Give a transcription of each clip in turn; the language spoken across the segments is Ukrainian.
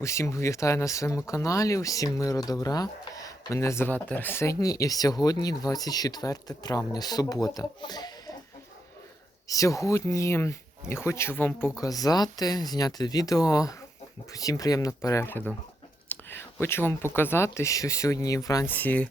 Усім вітаю на своєму каналі, усім миру добра. Мене звати Арсеній і сьогодні 24 травня, субота. Сьогодні я хочу вам показати, зняти відео. Всім приємного перегляду. Хочу вам показати, що сьогодні вранці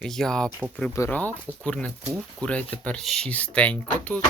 я поприбирав у курнику. Курей тепер чистенько тут.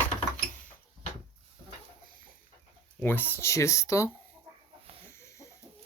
Ось чисто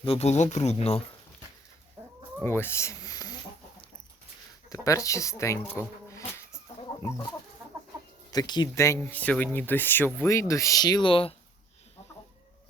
бо було брудно. Ось. Тепер чистенько. Такий день сьогодні дощовий, дощило.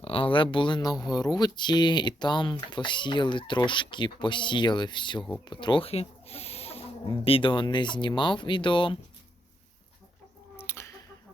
Але були на городі і там посіяли трошки, посіяли всього потрохи. Відео не знімав відео.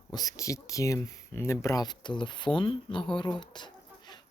Оскільки не брав телефон на город,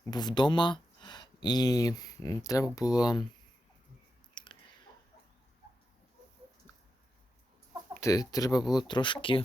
був вдома. І треба було. Треба було трошки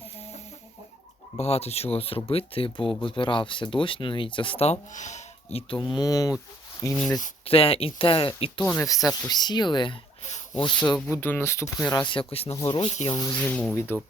багато чого зробити, бо збирався дощ, навіть застав. І тому і не те, і те, і то не все посіяли. Ось е, буду наступний раз якось на городі, я вам зніму відео.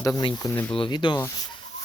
Давненько не було відео.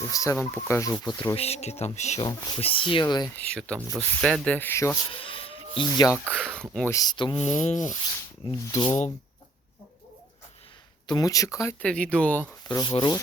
І все вам покажу потрошки там, що посіяли, що там росте де, що і як. Ось тому до. Тому чекайте відео про город.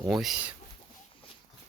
Ось.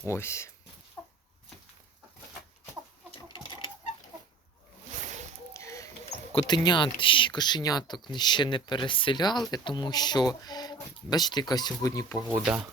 Ось. Котенят, кошеняток ще не переселяли, тому що бачите, яка сьогодні погода.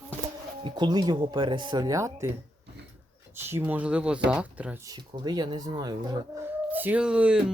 І коли його переселяти, чи можливо завтра, чи коли, я не знаю вже. Цілий,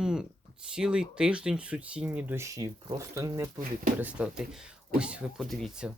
цілий тиждень суцільні дощі. Просто не будуть перестати. Ось ви подивіться.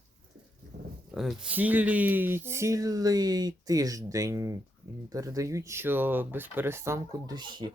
Е, Цілий, цілий тиждень передають, що без перестанку дощі.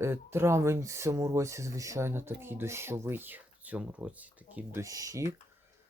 Е, Травень в цьому році, звичайно, такий дощовий. В цьому році такі дощі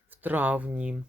в травні.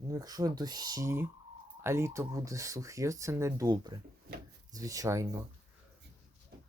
Ну, якщо дощі, а літо буде сухе, це не добре. Звичайно.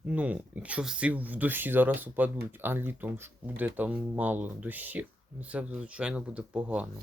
Ну, якщо всі в дощі зараз упадуть, а літом буде там мало дощів, ну це, звичайно, буде погано.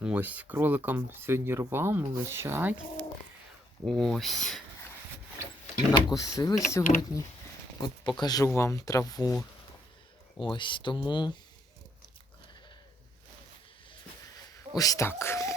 Ось, кроликам сьогодні рвав, молочать. Ось. Накосили сьогодні. От покажу вам траву. Ось тому. Ось так.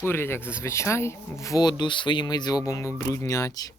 Курять, як зазвичай, воду своїми дзьобами бруднять.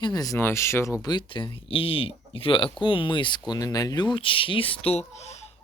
Я не знаю, що робити. І яку миску не налю, чисто.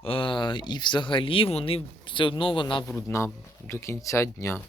Е, і взагалі вони все одно вона брудна до кінця дня.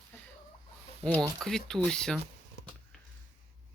О, квітуся.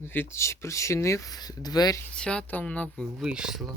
Відчинив двері, ця там вона вийшла.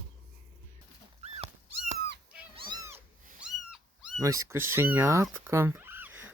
Ось кошенятка.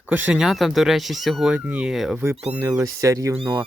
Кошенятам, до речі, сьогодні виповнилося рівно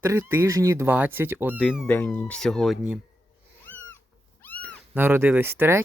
3 тижні 21 день їм сьогодні. Народились 3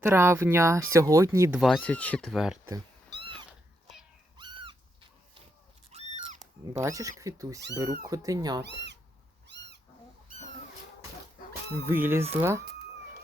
травня, сьогодні 24. Бачиш, Квітусь, беру котенят. Вилізла.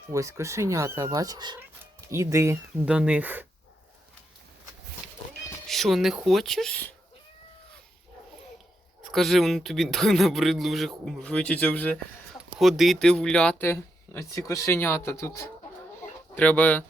Ось кошенята, бачиш? Іди до них. Що, не хочеш? Скажи, вони тобі набридло вже хочеться вже ходити, гуляти. Оці кошенята тут. Треба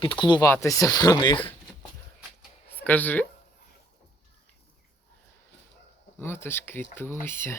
підклуватися про них. Скажи. От аж квітуся.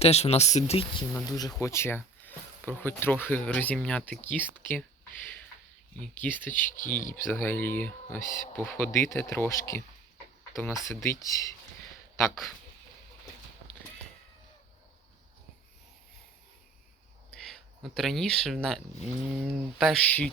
Теж вона сидить, вона дуже хоче хоч трохи розімняти кістки. І кісточки, і взагалі ось походити трошки. То вона сидить так. От раніше на перші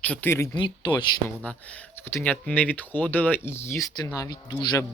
4 дні точно вона з котенят не відходила і їсти навіть дуже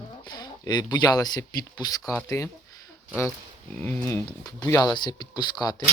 е, боялася підпускати. Е, боялася підпускати.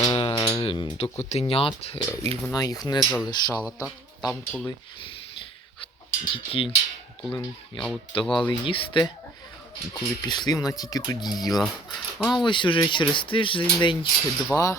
е, до котенят, і вона їх не залишала. Так? Там, коли тільки коли я от давали їсти, коли пішли, вона тільки тоді їла. А ось уже через тиждень, день, два,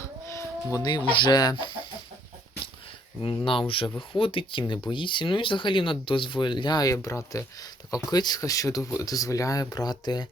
вони вже. Вона вже виходить і не боїться. Ну і взагалі вона дозволяє брати така кицька, що дозволяє брати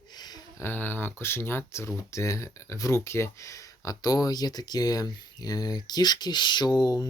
кошенят в, рути, в руки. А то є такі е, кішки, що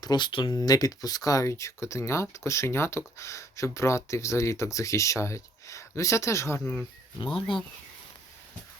просто не підпускають котенят, кошеняток, щоб брати, взагалі так захищають. Ну, теж гарна мама.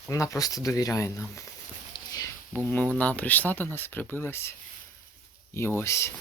Вона просто довіряє нам. Бо ми, вона прийшла до нас, прибилась. І ось.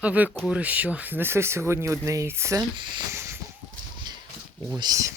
А ви кури що? Знесли сьогодні одне яйце. Ось.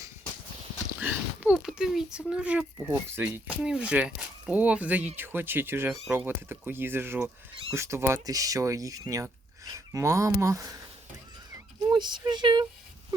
О, подивіться, вони вже повзають. Вони вже повзають, хочуть вже пробувати таку їжу, куштувати, що їхня мама. Ось вже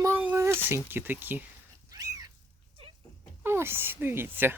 малесенькі такі. Ось, дивіться.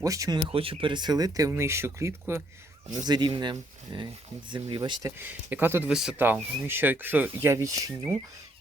Ось чому я хочу переселити в нижчу клітку за рівнем е, від землі. Бачите, яка тут висота? Ну що, якщо я відчиню,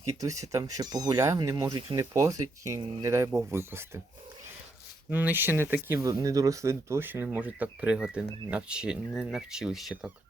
Вітуся там ще погуляє, вони можуть не повзати і, не дай Бог, випусти. Ну, вони ще не такі не доросли до того, що не можуть так пригати, навчи, не навчили ще так.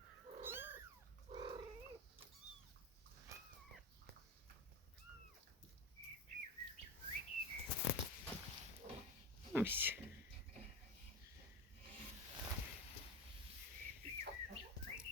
Ось.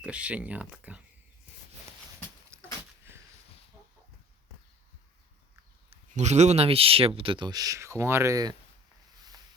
Кошенятка. Можливо, навіть ще буде дощ. Хмари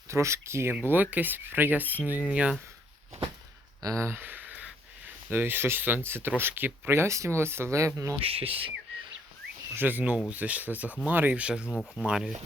трошки було якесь прояснення. Е, е, щось сонце трошки прояснювалося, але воно щось вже знову зайшли за хмари і вже знову хмари.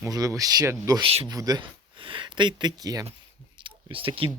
Можливо, ще дощ буде. Та й таке. Ось такий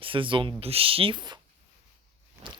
сезон дощів.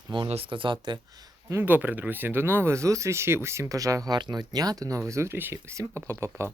Можна сказати. Ну, добре, друзі, до нових зустрічей. Усім бажаю гарного дня, до нових зустрічей. Усім па-па-па-па.